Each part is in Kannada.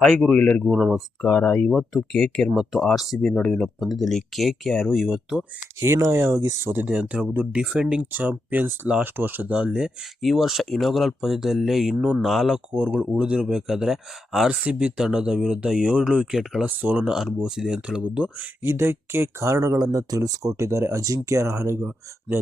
ಹಾಯ್ ಗುರು, ಎಲ್ಲರಿಗೂ ನಮಸ್ಕಾರ. ಇವತ್ತು ಕೆ ಕೆ ಆರ್ ಮತ್ತು ಆರ್ ಸಿ ಬಿ ನಡುವಿನ ಪಂದ್ಯದಲ್ಲಿ ಕೆ ಕೆ ಆರ್ ಇವತ್ತು ಹೀನಾಯವಾಗಿ ಸೋತಿದೆ ಅಂತ ಹೇಳ್ಬೋದು. ಡಿಫೆಂಡಿಂಗ್ ಚಾಂಪಿಯನ್ಸ್ ಲಾಸ್ಟ್ ವರ್ಷದಲ್ಲಿ, ಈ ವರ್ಷ ಇನೋಗ್ರಲ್ ಪಂದ್ಯದಲ್ಲೇ ಇನ್ನೂ ನಾಲ್ಕು ಓವರ್ಗಳು ಉಳಿದಿರಬೇಕಾದ್ರೆ ಆರ್ ಸಿ ಬಿ ತಂಡದ ವಿರುದ್ಧ ಏಳು ವಿಕೆಟ್ಗಳ ಸೋಲನ್ನು ಅನುಭವಿಸಿದೆ ಅಂತ ಹೇಳ್ಬೋದು. ಇದಕ್ಕೆ ಕಾರಣಗಳನ್ನು ತಿಳಿಸ್ಕೊಟ್ಟಿದ್ದಾರೆ ಅಜಿಂಕ್ಯ ರಹಾನೆ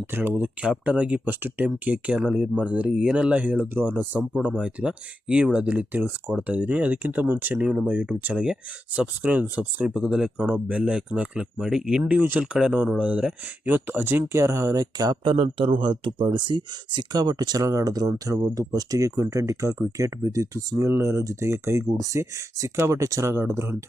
ಅಂತ ಹೇಳ್ಬೋದು. ಕ್ಯಾಪ್ಟನ್ ಆಗಿ ಫಸ್ಟ್ ಟೈಮ್ ಕೆ ಕೆ ಆರ್ನ ಲೀಡ್ ಮಾಡ್ತಿದ್ದಾರೆ. ಏನೆಲ್ಲ ಹೇಳಿದ್ರು ಅನ್ನೋ ಸಂಪೂರ್ಣ ಮಾಹಿತಿನ ಈ ವಿಡಿಯೋದಲ್ಲಿ ತಿಳಿಸ್ಕೊಡ್ತಾ ಇದ್ದೀನಿ. ಅದಕ್ಕಿಂತ ಮುಂಚೆ ನೀವು ನಮ್ಮ ಯೂಟ್ಯೂಬ್ ಚಾನಲ್ಗೆ ಸಬ್ಸ್ಕ್ರೈಬ್ ಸಬ್ಸ್ಕ್ರೈಬ್ ಪಕ್ಕದಲ್ಲೇ ಕಾಣೋ ಬೆಲ್ ಐಕನ್ನ ಕ್ಲಿಕ್ ಮಾಡಿ. ಇಂಡಿವಿಜುವಲ್ ಕಡೆ ನಾವು ನೋಡೋದಾದರೆ, ಇವತ್ತು ಅಜಿಂಕ್ಯ ರಹಾನೆ ಕ್ಯಾಪ್ಟನ್ ಅಂತಲೂ ಹೊರತುಪಡಿಸಿ ಸಿಕ್ಕಾಪಟ್ಟು ಚೆನ್ನಾಗಿ ಆಡಿದ್ರು ಅಂತ ಹೇಳ್ಬೋದು. ಫಸ್ಟಿಗೆ ಕ್ವಿಂಟನ್ ಡಿಕಾಕ್ ವಿಕೆಟ್ ಬಿದ್ದಿತ್ತು. ಸುನಿಲ್ ನಾಯರ್ ಜೊತೆಗೆ ಕೈಗೂಡಿಸಿ ಸಿಕ್ಕಾಪಟ್ಟೆ ಚೆನ್ನಾಗಿ ಆಡಿದ್ರು ಅಂತ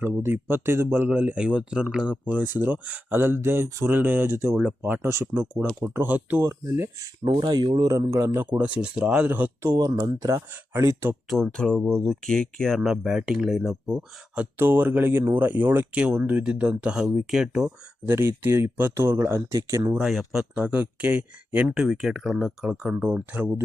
ಹೇಳ್ಬೋದು. ಇಪ್ಪತ್ತೈದು ಬಾಲ್ಗಳಲ್ಲಿ ಐವತ್ತು ರನ್ಗಳನ್ನು ಪೂರೈಸಿದ್ರು. ಅದಲ್ಲದೆ ಸುನಿಲ್ ನಾಯರ್ ಜೊತೆ ಒಳ್ಳೆ ಪಾರ್ಟ್ನರ್ಶಿಪ್ನು ಕೂಡ ಕೊಟ್ಟರು ಹತ್ತು ಓವರ್ನಲ್ಲಿ ನೂರ ಏಳು ರನ್ಗಳನ್ನು ಕೂಡ ಸಿಡಿಸಿದ್ರು. ಆದರೆ ಹತ್ತು ಓವರ್ ನಂತರ ಹಳಿ ತಪ್ಪಿತು ಅಂತ ಹೇಳ್ಬೋದು. ಕೆ ಕೆ ಆರ್ನ ಬ್ಯಾಟಿಂಗ್ ಲೈನಪ್ಪು ಹತ್ತು ಓವರ್ಗಳಿಗೆ ನೂರ ಏಳಕ್ಕೆ ಒಂದು ಇದ್ದಿದ್ದಂತಹ ವಿಕೆಟು ಅದೇ ರೀತಿ ಇಪ್ಪತ್ತು ಓವರ್ಗಳ ಅಂತ್ಯಕ್ಕೆ ನೂರ ಎಪ್ಪತ್ನಾಲ್ಕಕ್ಕೆ ಎಂಟು ವಿಕೆಟ್ಗಳನ್ನು ಕಳ್ಕೊಂಡ್ರು ಅಂತ ಹೇಳ್ಬೋದು.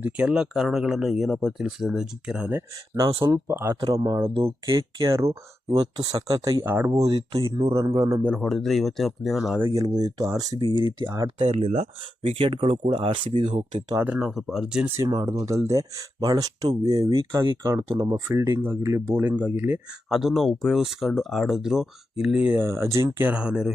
ಇದಕ್ಕೆಲ್ಲ ಕಾರಣಗಳನ್ನು ಏನಪ್ಪ ತಿಳಿಸಿದೆ ಅಂದರೆ ಅಜಿಂಕ್ಯ ರಹಾನೆ, ನಾವು ಸ್ವಲ್ಪ ಆ ಥರ ಮಾಡೋದು. ಕೆ ಕೆ ಆರು ಇವತ್ತು ಸಖತ್ತಾಗಿ ಆಡ್ಬೋದಿತ್ತು. ಇನ್ನೂರು ರನ್ಗಳನ್ನು ಮೇಲೆ ಹೊಡೆದ್ರೆ ಇವತ್ತಿನ ಪಂದ್ಯನ ನಾವೇ ಗೆಲ್ಬೋದಿತ್ತು. ಆರ್ ಸಿ ಬಿ ಈ ರೀತಿ ಆಡ್ತಾ ಇರಲಿಲ್ಲ. ವಿಕೆಟ್ಗಳು ಕೂಡ ಆರ್ ಸಿ ಬಿದು ಹೋಗ್ತಿತ್ತು. ಆದರೆ ನಾವು ಸ್ವಲ್ಪ ಅರ್ಜೆನ್ಸಿ ಮಾಡೋದು ಅದಲ್ಲದೆ ಬಹಳಷ್ಟು ವೀಕಾಗಿ ಕಾಣ್ತು. ನಮ್ಮ ಫೀಲ್ಡಿಂಗ್ ಆಗಿರಲಿ ಬೌಲಿಂಗ್ ಆಗಿರಲಿ, ಅದನ್ನು ಉಪಯೋಗಿಸ್ಕೊಂಡು ಆಡಿದ್ರು. ಇಲ್ಲಿ ಅಜಿಂಕ್ಯ ರಹಾನೆರು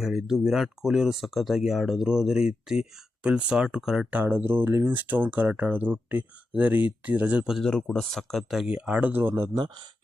ಹೇಳಿದ್ದು, ವಿರಾಟ್ ಕೊಹ್ಲಿಯವರು ಸಖತ್ತಾಗಿ ಆಡಿದ್ರು. ಅದೇ ರೀತಿ ಪಿಲ್ ಸಾಲ್ಟ್ ಕರೆಕ್ಟ್ ಆಡಿದ್ರು, ಲಿವಿಂಗ್ ಸ್ಟೋನ್ ಕರೆಕ್ಟ್ ಆಡಿದ್ರು, ಟಿ, ಅದೇ ರೀತಿ ರಜತ್ ಪತಿದರು ಕೂಡ ಸಖತ್ತಾಗಿ ಆಡಿದ್ರು ಅನ್ನೋದನ್ನ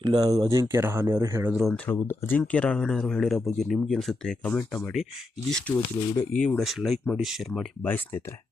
ಇಲ್ಲ ಅಜಿಂಕ್ಯ ರಹಾನೆಯವರು ಹೇಳಿದ್ರು ಅಂತ ಹೇಳ್ಬೋದು. ಅಜಿಂಕ್ಯ ರಹಾನೆಯವರು ಹೇಳಿರೋ ಬಗ್ಗೆ ನಿಮ್ಗೆ ಅನಿಸುತ್ತೆ ಕಮೆಂಟ್ ಮಾಡಿ. ಇದಿಷ್ಟು ಇವತ್ತಿನ ವಿಡಿಯೋ ಈ ವಿಡಿಯೋ ಲೈಕ್ ಮಾಡಿ ಶೇರ್ ಮಾಡಿ. ಬಾಯ್ ಸ್ನೇಹಿತರೆ.